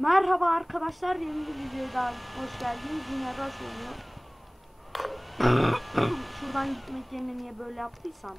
Merhaba arkadaşlar yeni bir videoya daha hoş geldiniz. Yine Rush oynuyor. Şuradan gitmek yerine niye böyle yaptıysam.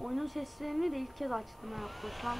Oyunun seslerini de ilk kez açtım arkadaşlar.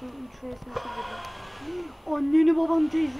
Şu 3 resmi. Anneni babanı teyze.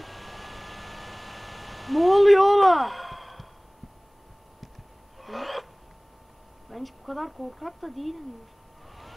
Ne oluyor oğlum? Ben hiç bu kadar korkak da değilim.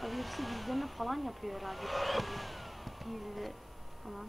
Birisi gizleme falan yapıyor herhalde. Gizli falan.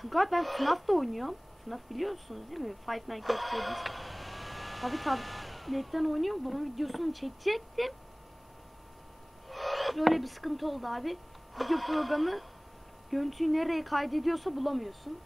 Çünkü abi ben FNAF'ta oynuyorum. FNAF biliyorsunuz değil mi? Fight Night at Freddy's. Tabi tabletten oynuyorum. Bunun videosunu çekecektim. Böyle bir sıkıntı oldu abi. Video programı görüntüyü nereye kaydediyorsa bulamıyorsun.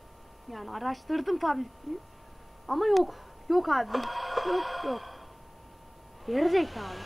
Yani araştırdım tabletini. Ama yok. Yok abi. Yok yok. Gerizekalı.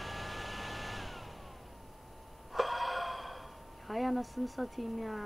Hay anasını satayım ya.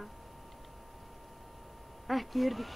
Heh girdik.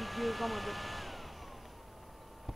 Video uzamadı.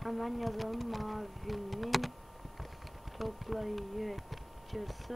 Hemen yazalım mavinin toplayıcısı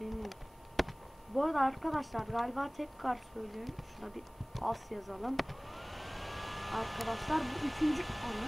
benim. Bu arada arkadaşlar galiba tekrar söylüyorum. Şuna bir as yazalım. Arkadaşlar bu üçüncü anı.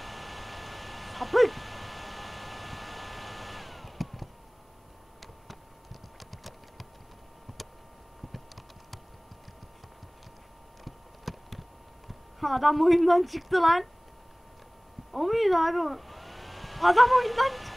Sapık. Adam oyundan çıktı lan. O muydu abi o? Adam oyundan çıktı.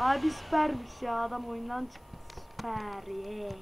Abi süpermiş ya adam oyundan çıktı. Süper ye.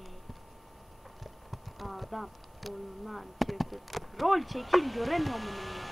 Adam oyundan çıktı. Rol çekil göremiyor ya?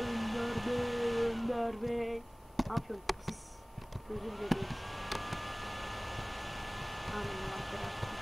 Önder Bey, Önder Bey. Ne yapıyorsun? Dilerim. Amin ya.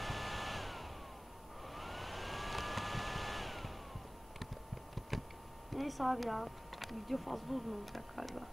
Neyse abi ya. Video fazla uzun olacak galiba.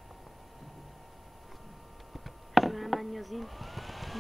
Şunu hemen yazayım.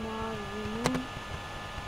Mavinin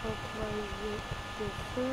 toplayıcısı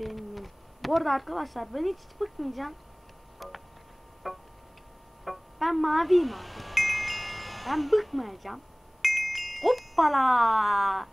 benim. Bu arada arkadaşlar ben hiç, bıkmayacağım. Ben maviyim abi. Ben bıkmayacağım. Hoppala.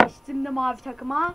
Geçtim de mavi takıma.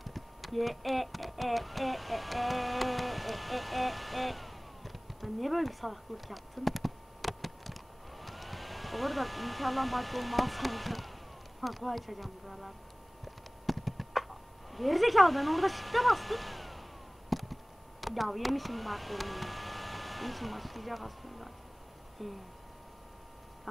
Ye e e e e e e e e e e ben niye böyle bir salaklık yaptım? Olur da inşallah maç olmaz sanacağım. Haklı açacağım buralar. Gerizekalı ben orada shift'e bastım. Ya yemişim bak oyunu. Yemişim başlayacak aslında. He.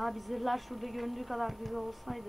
Abi zırhlar şurada göründüğü kadar güzel olsaydı.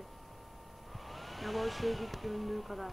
Ya bu şey değil göründüğü kadar.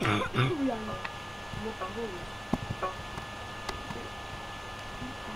yani. Bu olur.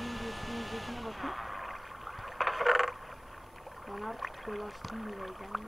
Videosunun üzerine bakın.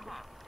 Ben.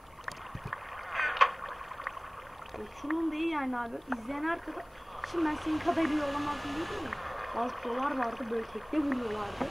Şunun iyi yani abi. İzleyen arkadaş. Şimdi ben senin kadar iyi olamazdım diyordum ya. Bazı dolar vardı böyle tekte vuruyorlardı.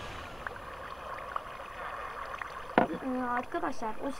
Ee, arkadaşlar o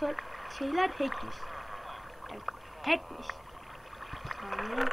şeyler hackmiş. Evet, hackmiş. Yani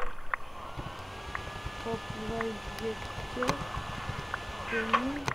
toplayıcı beni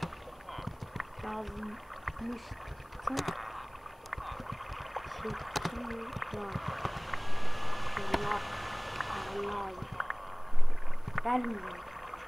yazmıştı. Şekillah. Allah. Allah. Gelmiyor.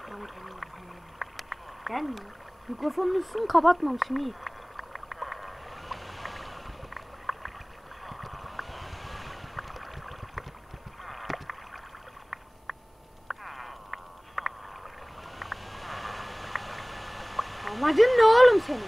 Gelmiyor. Gelmiyor. Mikrofonun üstünü kapatmamışım iyi. Amacın ne oğlum senin?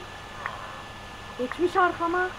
Geçmiş arkama.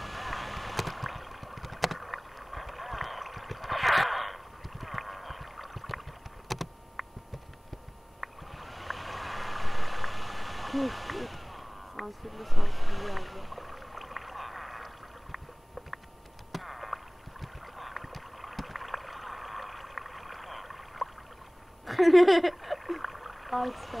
abi skin.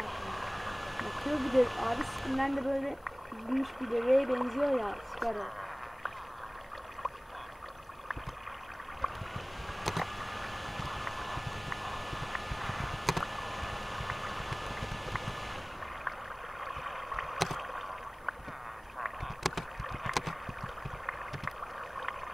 Bakıyor bir de abi skinden de böyle gümüş bir deveye benziyor ya Sparrow.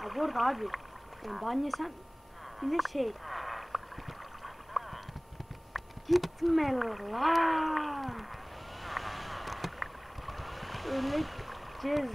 Ya bu arada abi e, yani ban yesen bir de şey Gitme lan. Öleceğiz.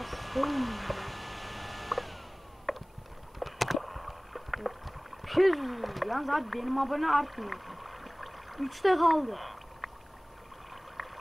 Asım. Püz. Yalnız abi benim abone artmıyor. Üçte kaldı.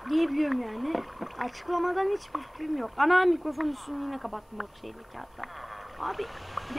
Diyebiliyorum yani. Açıklamadan hiçbir fikrim yok. Ana mikrofon üstünü yine kapattım o şeydeki hatta. Abi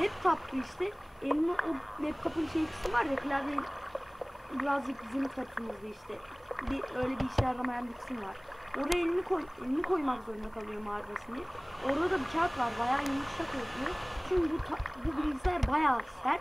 laptop'tu işte. Elime o laptop'un şey kısmı var ya klavye birazcık bizim tarafımızda işte. Bir, öyle bir işe yaramayan bir kısım var. Oraya elini koy, elini koymak zorunda kalıyorum ağrısını. Orada da bir kağıt var. Bayağı yumuşak oluyor. Çünkü bu, bu bilgisayar bayağı sert.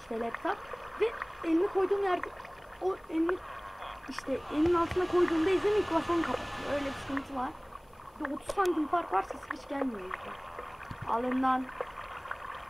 İşte laptop. Ve elini koyduğum yerde o elini işte elin altına koyduğumda izle mikrofon kapatıyor. Öyle bir sıkıntı var. Bir 30 santim fark varsa hiç gelmiyor işte. Alın lan.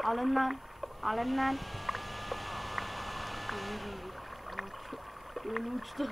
Alın lan. Önü uçtu.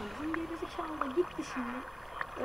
Bizim gerizekalı da gitti şimdi.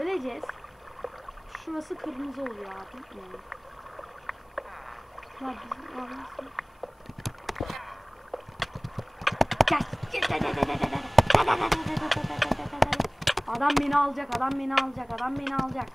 Öleceğiz. Şurası kırmızı oluyor abi. Yani. Ya bizim. Gel. Adam beni alacak, adam beni alacak, adam beni alacak.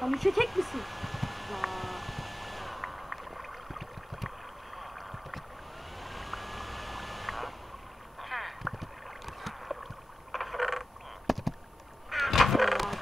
Sen üçe tek misin? Ya.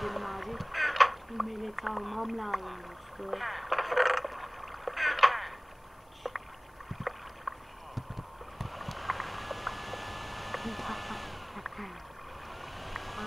Benim abi bu meleti almam lazım dostum.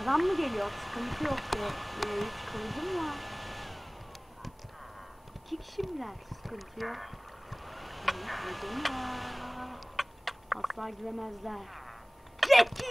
Adam mı geliyor? Sıkıntı yok be. Ee, hiç kılıcım var. İki kişiler. Sıkıntı yok. Kılıcım var. Asla giremezler. Jet!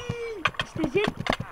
İşte jet.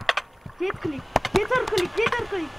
Jet click. Jeter click. Jeter click.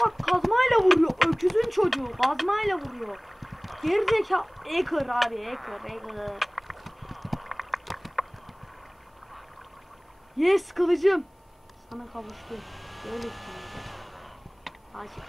Bak kazmayla vuruyor. Öküzün çocuğu kazmayla vuruyor. Gerizeka. Eker abi Eker Eker. Yes kılıcım. Sana kavuştu. Böyle kılıcım. Aşık.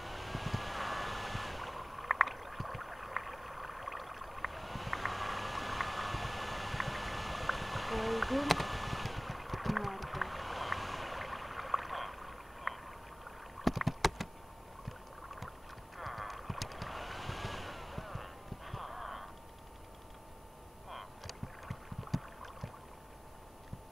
Oldum.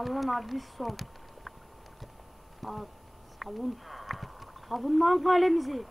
Allah'ın adli son. Al. Savun. Savun lan kalemizi.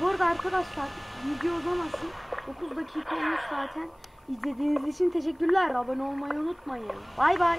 Bu arada arkadaşlar video uzamasın. 9 dakika olmuş zaten. İzlediğiniz için teşekkürler. Abone olmayı unutmayın. Bay bay.